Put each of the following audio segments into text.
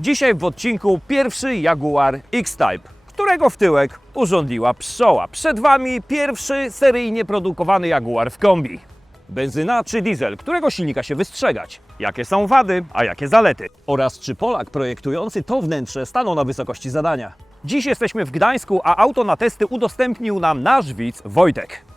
Dzisiaj w odcinku pierwszy Jaguar X-Type, którego w tyłek urządliła pszczoła. Przed Wami pierwszy seryjnie produkowany Jaguar w kombi. Benzyna czy diesel, którego silnika się wystrzegać? Jakie są wady, a jakie zalety? Oraz czy Polak projektujący to wnętrze stanął na wysokości zadania? Dziś jesteśmy w Gdańsku, a auto na testy udostępnił nam nasz widz Wojtek.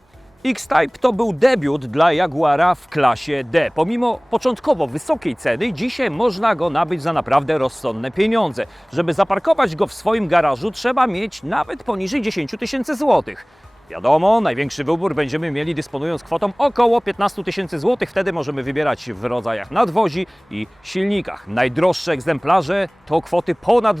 X-Type to był debiut dla Jaguara w klasie D. Pomimo początkowo wysokiej ceny, dzisiaj można go nabyć za naprawdę rozsądne pieniądze. Żeby zaparkować go w swoim garażu, trzeba mieć nawet poniżej 10 tysięcy złotych. Wiadomo, największy wybór będziemy mieli dysponując kwotą około 15 tysięcy złotych. Wtedy możemy wybierać w rodzajach nadwozi i silnikach. Najdroższe egzemplarze to kwoty ponad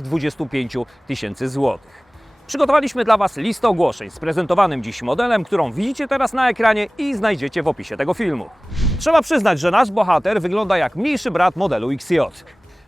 25 tysięcy złotych. Przygotowaliśmy dla Was listę ogłoszeń z prezentowanym dziś modelem, którą widzicie teraz na ekranie i znajdziecie w opisie tego filmu. Trzeba przyznać, że nasz bohater wygląda jak mniejszy brat modelu XJ.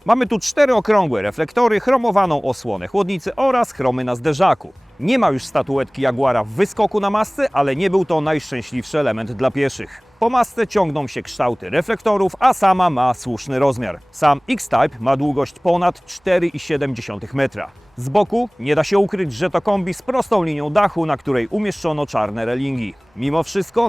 Mamy tu cztery okrągłe reflektory, chromowaną osłonę chłodnicy oraz chromy na zderzaku. Nie ma już statuetki Jaguara w wyskoku na masce, ale nie był to najszczęśliwszy element dla pieszych. Po masce ciągną się kształty reflektorów, a sama ma słuszny rozmiar. Sam X-Type ma długość ponad 4,7 metra. Z boku nie da się ukryć, że to kombi z prostą linią dachu, na której umieszczono czarne relingi. Mimo wszystko,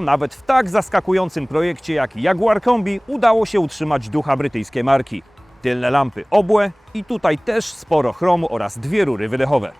nawet w tak zaskakującym projekcie jak Jaguar Kombi udało się utrzymać ducha brytyjskiej marki. Tylne lampy obłe i tutaj też sporo chromu oraz dwie rury wydechowe.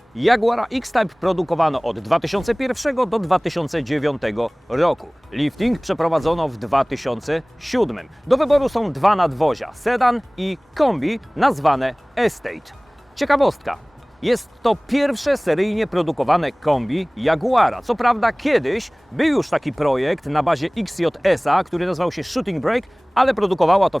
Jaguara X-Type produkowano od 2001 do 2009 roku. Lifting przeprowadzono w 2007. Do wyboru są dwa nadwozia, sedan i kombi nazwane Estate. Ciekawostka. Jest to pierwsze seryjnie produkowane kombi Jaguara. Co prawda kiedyś był już taki projekt na bazie XJS-a, który nazywał się Shooting Brake, ale produkowała to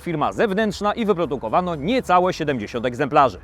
firma zewnętrzna i wyprodukowano niecałe 70 egzemplarzy.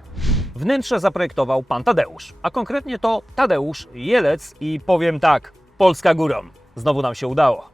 Wnętrze zaprojektował pan Tadeusz, a konkretnie to Tadeusz Jelec i powiem tak, Polska górą. Znowu nam się udało.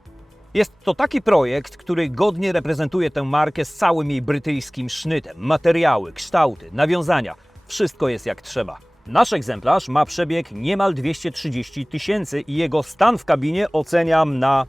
Jest to taki projekt, który godnie reprezentuje tę markę z całym jej brytyjskim sznytem. Materiały, kształty, nawiązania, wszystko jest jak trzeba. Nasz egzemplarz ma przebieg niemal 230 tysięcy i jego stan w kabinie oceniam na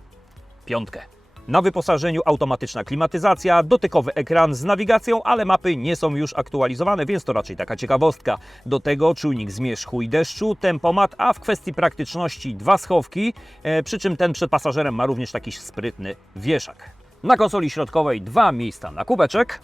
piątkę. Na wyposażeniu automatyczna klimatyzacja, dotykowy ekran z nawigacją, ale mapy nie są już aktualizowane, więc to raczej taka ciekawostka. Do tego czujnik zmierzchu i deszczu, tempomat, a w kwestii praktyczności dwa schowki, e, przy czym ten przed pasażerem ma również taki sprytny wieszak. Na konsoli środkowej dwa miejsca na kubeczek.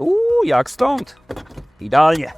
Uuu, jak stąd? Idealnie.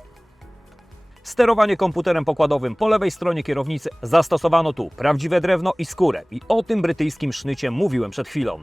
Sterowanie komputerem pokładowym po lewej stronie kierownicy zastosowano tu prawdziwe drewno i skórę. I o tym brytyjskim sznycie mówiłem przed chwilą.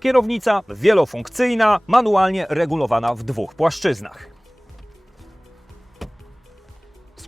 Kierownica wielofunkcyjna, manualnie regulowana w dwóch płaszczyznach.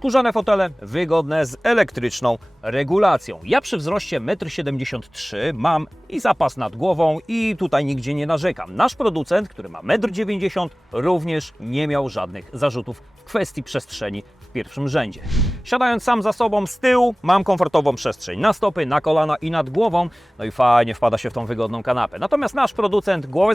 Skórzane fotele wygodne z elektryczną regulacją. Ja przy wzroście 1,73 m mam i zapas nad głową i tutaj nigdzie nie narzekam. Nasz producent, który ma 1,90 m również nie miał żadnych zarzutów w kwestii przestrzeni w pierwszym rzędzie. Siadając sam za sobą z tyłu mam komfortową przestrzeń na stopy, na kolana i nad głową. No i fajnie wpada się w tą wygodną kanapę. Natomiast nasz producent głowę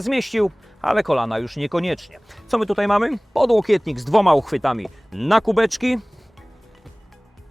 zmieścił, ale kolana już niekoniecznie. Co my tutaj mamy? Podłokietnik z dwoma uchwytami na kubeczki,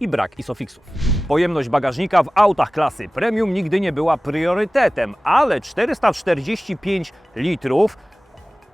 i brak isofixów. Pojemność bagażnika w autach klasy premium nigdy nie była priorytetem, ale 445 litrów,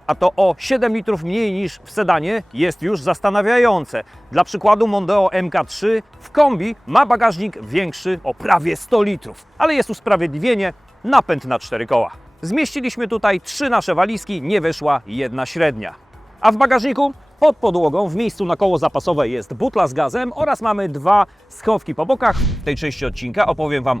a to o 7 litrów mniej niż w sedanie, jest już zastanawiające. Dla przykładu Mondeo MK3 w kombi ma bagażnik większy o prawie 100 litrów, ale jest usprawiedliwienie, napęd na cztery koła. Zmieściliśmy tutaj trzy nasze walizki, nie wyszła jedna średnia. A w bagażniku pod podłogą w miejscu na koło zapasowe jest butla z gazem oraz mamy dwa schowki po bokach. W tej części odcinka opowiem Wam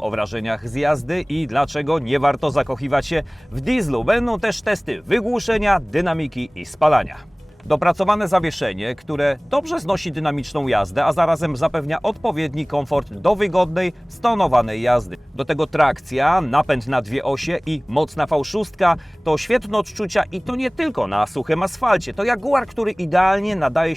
o wrażeniach z jazdy i dlaczego nie warto zakochiwać się w dieslu. Będą też testy wygłuszenia, dynamiki i spalania. Dopracowane zawieszenie, które dobrze znosi dynamiczną jazdę, a zarazem zapewnia odpowiedni komfort do wygodnej, stonowanej jazdy. Do tego trakcja, napęd na dwie osie i mocna V6 to świetne odczucia i to nie tylko na suchym asfalcie. To Jaguar, który idealnie nadaje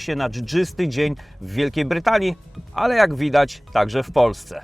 się na dżdżysty dzień w Wielkiej Brytanii, ale jak widać także w Polsce.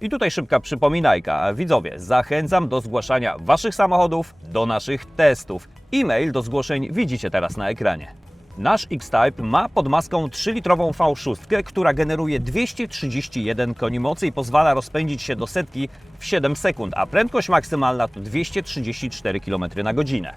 I tutaj szybka przypominajka. Widzowie, zachęcam do zgłaszania Waszych samochodów do naszych testów. E-mail do zgłoszeń widzicie teraz na ekranie. Nasz X-Type ma pod maską 3-litrową V6, która generuje 231 koni mocy i pozwala rozpędzić się do setki w 7 sekund, a prędkość maksymalna to 234 km na godzinę.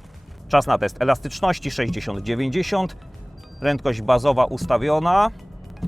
Czas na test elastyczności 60-90. Prędkość bazowa ustawiona.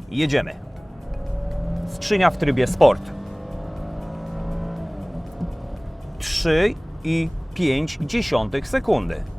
Jedziemy. Skrzynia w trybie sport. 3,5 sekundy.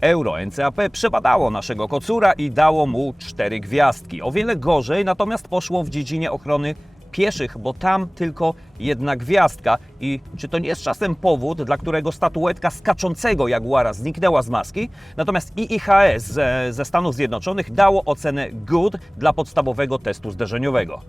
Euro NCAP przebadało naszego kocura i dało mu 4 gwiazdki. O wiele gorzej natomiast poszło w dziedzinie ochrony pieszych, bo tam tylko jedna gwiazdka. I czy to nie jest czasem powód, dla którego statuetka skaczącego Jaguara zniknęła z maski? Natomiast IIHS ze, ze Stanów Zjednoczonych dało ocenę good dla podstawowego testu zderzeniowego.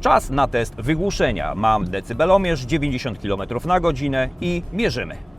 Czas na test wygłuszenia. Mam decybelomierz 90 km na godzinę i mierzymy.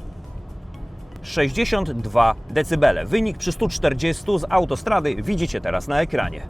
62 dB. Wynik przy 140 z autostrady widzicie teraz na ekranie.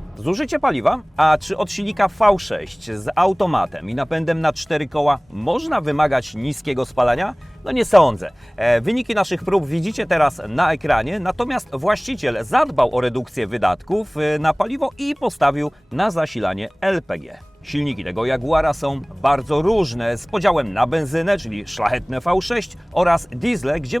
Zużycie paliwa? A czy od silnika V6 z automatem i napędem na 4 koła można wymagać niskiego spalania? No nie sądzę. E, wyniki naszych prób widzicie teraz na ekranie, natomiast właściciel zadbał o redukcję wydatków e, na paliwo i postawił na zasilanie LPG. Silniki tego Jaguara są bardzo różne, z podziałem na benzynę, czyli szlachetne V6 oraz diesle, gdzie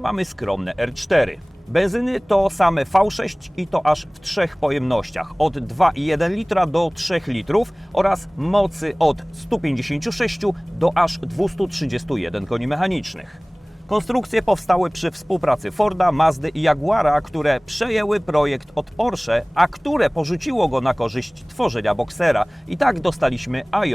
mamy skromne R4. Benzyny to same V6 i to aż w trzech pojemnościach, od 2,1 litra do 3 litrów oraz mocy od 156 do aż 231 koni mechanicznych. Konstrukcje powstały przy współpracy Forda, Mazdy i Jaguara, które przejęły projekt od Porsche, a które porzuciło go na korzyść tworzenia Boxera. I tak dostaliśmy AJ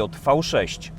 V6.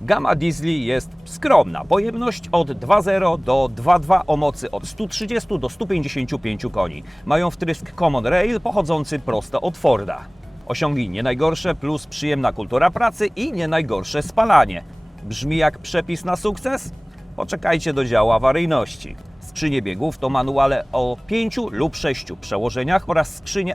Gama diesli jest skromna. Pojemność od 2.0 do 2.2 o mocy od 130 do 155 koni. Mają wtrysk Common Rail pochodzący prosto od Forda. Osiągi nie najgorsze, plus przyjemna kultura pracy i nie najgorsze spalanie. Brzmi jak przepis na sukces? Poczekajcie do działu awaryjności. Skrzynie biegów to manuale o 5 lub 6 przełożeniach oraz skrzynie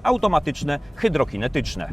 automatyczne hydrokinetyczne.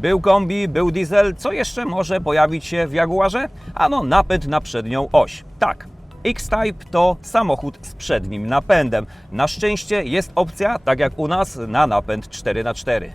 Był kombi, był diesel, co jeszcze może pojawić się w Jaguarze? Ano napęd na przednią oś. Tak, X-Type to samochód z przednim napędem. Na szczęście jest opcja, tak jak u nas, na napęd 4x4.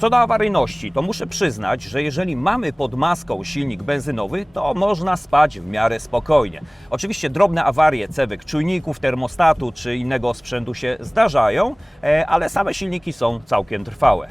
Co do awaryjności, to muszę przyznać, że jeżeli mamy pod maską silnik benzynowy, to można spać w miarę spokojnie. Oczywiście drobne awarie cewek czujników, termostatu czy innego sprzętu się zdarzają, e, ale same silniki są całkiem trwałe.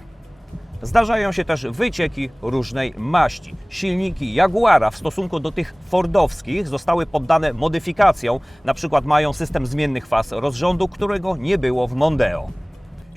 Zdarzają się też wycieki różnej maści. Silniki Jaguara w stosunku do tych fordowskich zostały poddane modyfikacjom, na przykład mają system zmiennych faz rozrządu, którego nie było w Mondeo.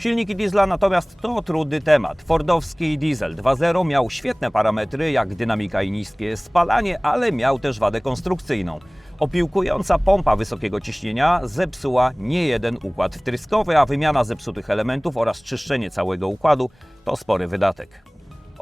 Silniki diesla natomiast to trudny temat. Fordowski diesel 2.0 miał świetne parametry, jak dynamika i niskie spalanie, ale miał też wadę konstrukcyjną. Opiłkująca pompa wysokiego ciśnienia zepsuła nie jeden układ wtryskowy, a wymiana zepsutych elementów oraz czyszczenie całego układu to spory wydatek.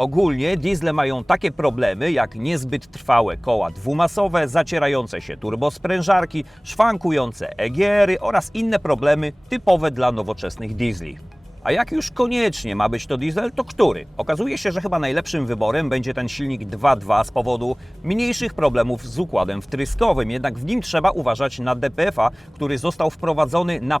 Ogólnie diesle mają takie problemy jak niezbyt trwałe koła dwumasowe, zacierające się turbosprężarki, szwankujące EGR-y oraz inne problemy typowe dla nowoczesnych diesli. A jak już koniecznie ma być to diesel, to który? Okazuje się, że chyba najlepszym wyborem będzie ten silnik 2.2 z powodu mniejszych problemów z układem wtryskowym, jednak w nim trzeba uważać na DPF-a, który został wprowadzony na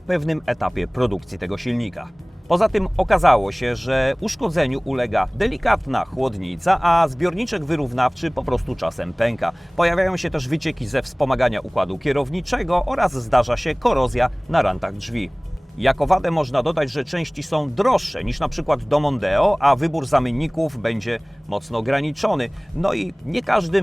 pewnym etapie produkcji tego silnika. Poza tym okazało się, że uszkodzeniu ulega delikatna chłodnica, a zbiorniczek wyrównawczy po prostu czasem pęka. Pojawiają się też wycieki ze wspomagania układu kierowniczego oraz zdarza się korozja na rantach drzwi. Jako wadę można dodać, że części są droższe niż na przykład do Mondeo, a wybór zamienników będzie mocno ograniczony. No i nie każdy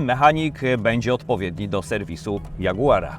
mechanik będzie odpowiedni do serwisu Jaguara.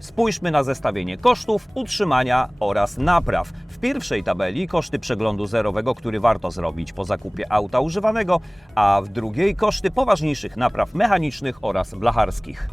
Spójrzmy na zestawienie kosztów, utrzymania oraz napraw. W pierwszej tabeli koszty przeglądu zerowego, który warto zrobić po zakupie auta używanego, a w drugiej koszty poważniejszych napraw mechanicznych oraz blacharskich.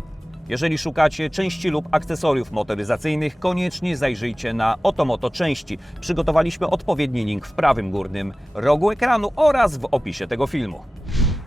Jeżeli szukacie części lub akcesoriów motoryzacyjnych, koniecznie zajrzyjcie na Otomoto Części. Przygotowaliśmy odpowiedni link w prawym górnym rogu ekranu oraz w opisie tego filmu.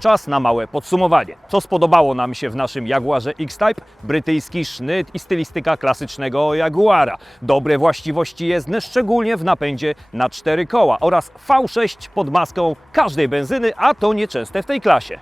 Czas na małe podsumowanie. Co spodobało nam się w naszym Jaguarze X-Type? Brytyjski sznyt i stylistyka klasycznego Jaguara. Dobre właściwości jezdne, szczególnie w napędzie na cztery koła oraz V6 pod maską każdej benzyny, a to nieczęste w tej klasie.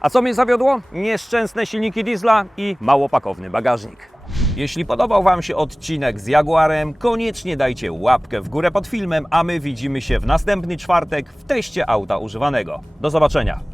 A co mnie zawiodło? Nieszczęsne silniki diesla i mało pakowny bagażnik. Jeśli podobał Wam się odcinek z Jaguarem, koniecznie dajcie łapkę w górę pod filmem, a my widzimy się w następny czwartek w teście auta używanego. Do zobaczenia!